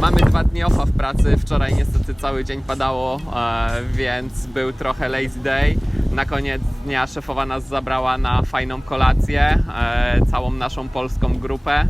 Mamy dwa dni offa w pracy. Wczoraj niestety cały dzień padało, e, więc był trochę lazy day. Na koniec dnia szefowa nas zabrała na fajną kolację, e, całą naszą polską grupę.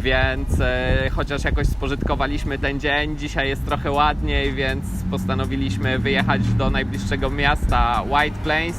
Więc e, chociaż jakoś spożytkowaliśmy ten dzień, dzisiaj jest trochę ładniej, więc postanowiliśmy wyjechać do najbliższego miasta White Plains.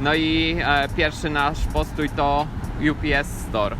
No i e, pierwszy nasz postój to UPS Store.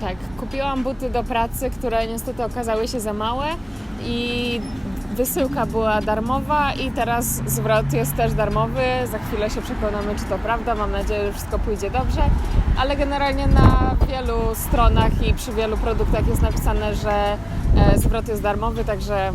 Tak, kupiłam buty do pracy, które niestety okazały się za małe i wysyłka była darmowa i teraz zwrot jest też darmowy. Za chwilę się przekonamy, czy to prawda. Mam nadzieję, że wszystko pójdzie dobrze, ale generalnie na wielu stronach i przy wielu produktach jest napisane, że e, zwrot jest darmowy, także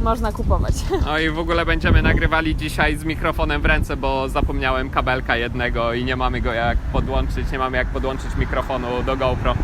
można kupować. No i w ogóle będziemy nagrywali dzisiaj z mikrofonem w ręce, bo zapomniałem kabelka jednego i nie mamy go jak podłączyć, nie mamy jak podłączyć mikrofonu do GoPro.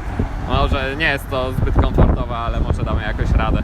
Może nie jest to zbyt komfortowe, ale może damy jakoś radę.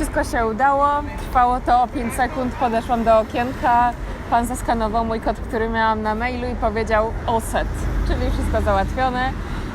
Wszystko się udało, trwało to 5 sekund, podeszłam do okienka, pan zaskanował mój kod, który miałam na mailu i powiedział all set, czyli wszystko załatwione.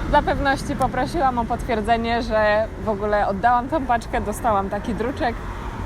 Dla pewności poprosiłam o potwierdzenie, że w ogóle oddałam tą paczkę, dostałam taki druczek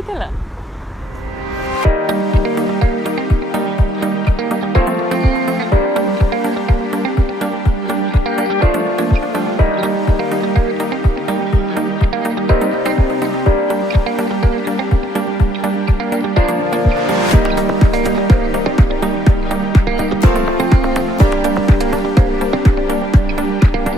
i tyle.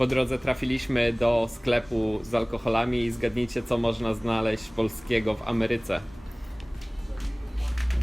Po drodze trafiliśmy do sklepu z alkoholami i zgadnijcie co można znaleźć polskiego w Ameryce.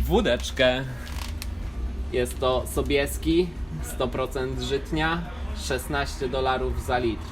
Wódeczkę. Jest to Sobieski, 100% żytnia, 16 dolarów za litr.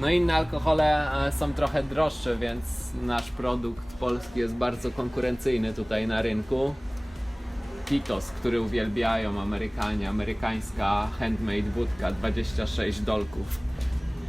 No inne alkohole e, są trochę droższe, więc nasz produkt polski jest bardzo konkurencyjny tutaj na rynku. Titos, który uwielbiają Amerykanie, amerykańska handmade wódka 26 dolków.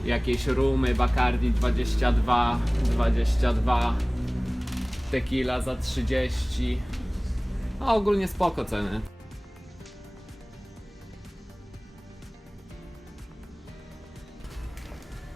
Jakieś rumy Bacardi 22, 22, tequila za 30. No ogólnie spoko ceny.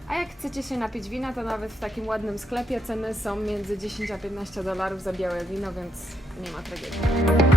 A jak chcecie się napić wina, to nawet w takim ładnym sklepie ceny są między 10 a 15 dolarów za białe wino, więc nie ma tragedii.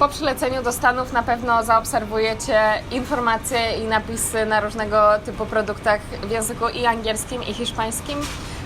Po przyleceniu do Stanów na pewno zaobserwujecie informacje i napisy na różnego typu produktach w języku i angielskim, i hiszpańskim.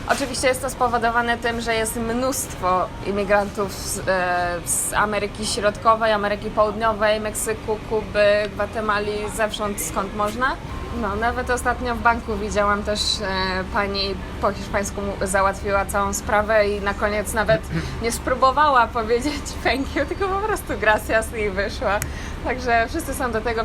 Oczywiście jest to spowodowane tym, że jest mnóstwo imigrantów z, e, z Ameryki Środkowej, Ameryki Południowej, Meksyku, Kuby, Gwatemali, zewsząd skąd można. No, nawet ostatnio w banku widziałam też e, pani po hiszpańsku mu- załatwiła całą sprawę i na koniec nawet nie spróbowała powiedzieć thank you, tylko po prostu gracias i wyszła. Także wszyscy są do tego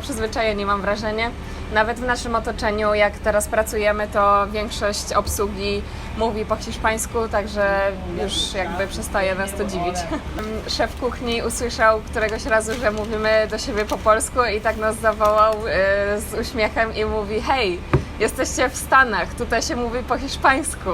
przyzwyczajeni, mam wrażenie. Nawet w naszym otoczeniu, jak teraz pracujemy, to większość obsługi mówi po hiszpańsku, także już jakby przestaje nas to dziwić. Szef kuchni usłyszał któregoś razu, że mówimy do siebie po polsku i tak nas zawołał e, z uśmiechem i mówi hej, jesteście w Stanach, tutaj się mówi po hiszpańsku.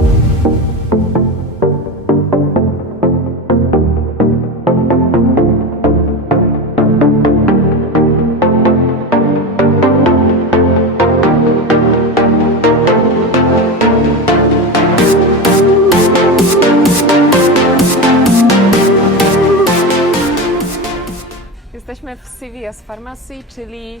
CVS Pharmacy, czyli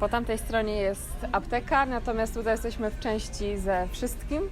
po tamtej stronie jest apteka, natomiast tutaj jesteśmy w części ze wszystkim.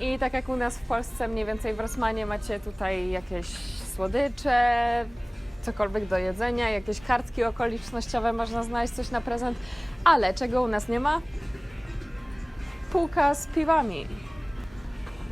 I tak jak u nas w Polsce, mniej więcej w Rosmanie macie tutaj jakieś słodycze, cokolwiek do jedzenia, jakieś kartki okolicznościowe, można znaleźć coś na prezent, ale czego u nas nie ma? Półka z piwami.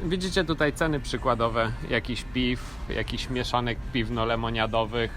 Widzicie tutaj ceny przykładowe jakichś piw, jakichś mieszanek piwno-lemoniadowych.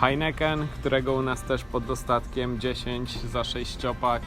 Heineken, którego u nas też pod dostatkiem 10 za 6 ciopak.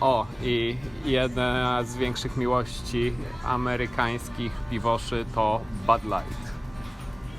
O, i jedna z większych miłości amerykańskich piwoszy to Bud Light.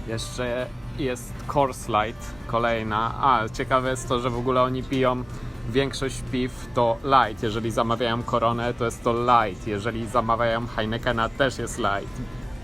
Jeszcze jest Coors Light, kolejna. A, ciekawe jest to, że w ogóle oni piją większość piw to light. Jeżeli zamawiają koronę, to jest to light. Jeżeli zamawiają Heinekena, też jest light.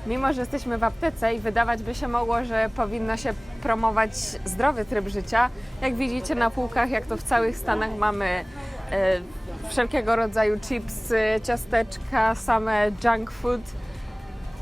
Mimo, że jesteśmy w aptece i wydawać by się mogło, że powinno się promować zdrowy tryb życia, jak widzicie na półkach, jak to w całych Stanach mamy e, wszelkiego rodzaju chipsy, ciasteczka, same junk food.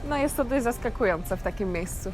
No jest to dość zaskakujące w takim miejscu.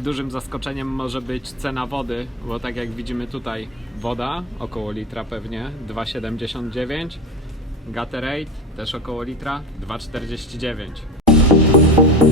Dużym zaskoczeniem może być cena wody, bo tak jak widzimy tutaj, woda około litra pewnie 2,79. Gatorade też około litra 2,49.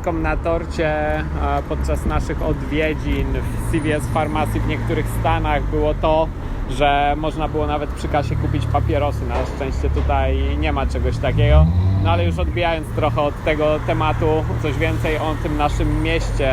Wisienką na torcie podczas naszych odwiedzin w CVS Pharmacy w niektórych stanach było to, że można było nawet przy kasie kupić papierosy. Na szczęście tutaj nie ma czegoś takiego. No ale już odbijając trochę od tego tematu, coś więcej o tym naszym mieście,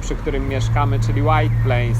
przy którym mieszkamy, czyli White Plains.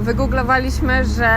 Wygooglowaliśmy, że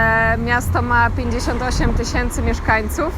miasto ma 58 tysięcy mieszkańców,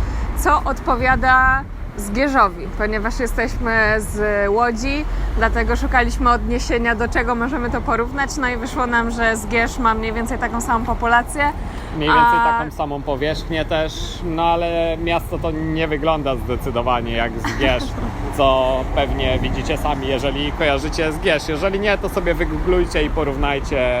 co odpowiada Zgierzowi, ponieważ jesteśmy z Łodzi, dlatego szukaliśmy odniesienia, do czego możemy to porównać. No i wyszło nam, że Zgierz ma mniej więcej taką samą populację. Mniej więcej A- taką samą powierzchnię też, no ale miasto to nie wygląda zdecydowanie jak Zgierz, co pewnie widzicie sami, jeżeli kojarzycie Zgierz. Jeżeli nie, to sobie wygooglujcie i porównajcie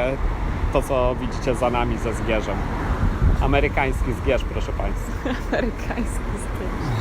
to, co widzicie za nami ze Zgierzem. Amerykański Zgierz, proszę Państwa. Amerykański Zgierz.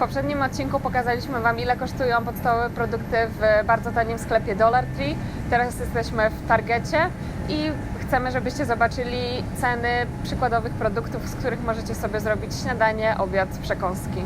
Poprzednim odcinku pokazaliśmy Wam, ile kosztują podstawowe produkty w bardzo tanim sklepie Dollar Tree. Teraz jesteśmy w Targecie i chcemy, żebyście zobaczyli ceny przykładowych produktów, z których możecie sobie zrobić śniadanie, obiad, przekąski.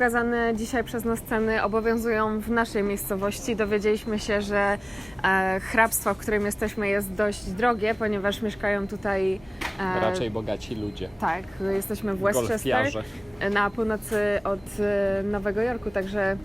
Pokazane dzisiaj przez nas ceny obowiązują w naszej miejscowości. Dowiedzieliśmy się, że e, hrabstwo, w którym jesteśmy, jest dość drogie, ponieważ mieszkają tutaj. E, Raczej bogaci ludzie. Tak, jesteśmy w Westchester, Golfiarze. na północy od e, Nowego Jorku, także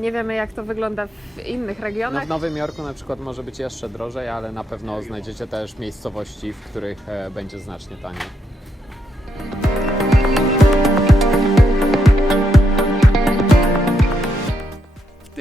Nie wiemy, jak to wygląda w innych No regionach. w Nowym Jorku na przykład może być jeszcze drożej, ale na pewno znajdziecie też miejscowości, w których e, będzie znacznie taniej.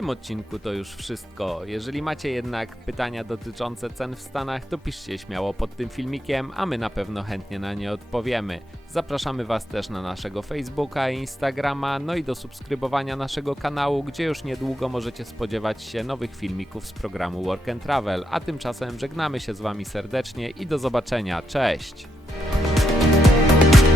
Tym odcinku to już wszystko. Jeżeli macie jednak pytania dotyczące cen w Stanach, to piszcie śmiało pod tym filmikiem, a my na pewno chętnie na nie odpowiemy. Zapraszamy Was też na naszego Facebooka i Instagrama, no i do subskrybowania naszego kanału, gdzie już niedługo możecie spodziewać się nowych filmików z programu Work and Travel. A tymczasem żegnamy się z Wami serdecznie i do zobaczenia. Cześć!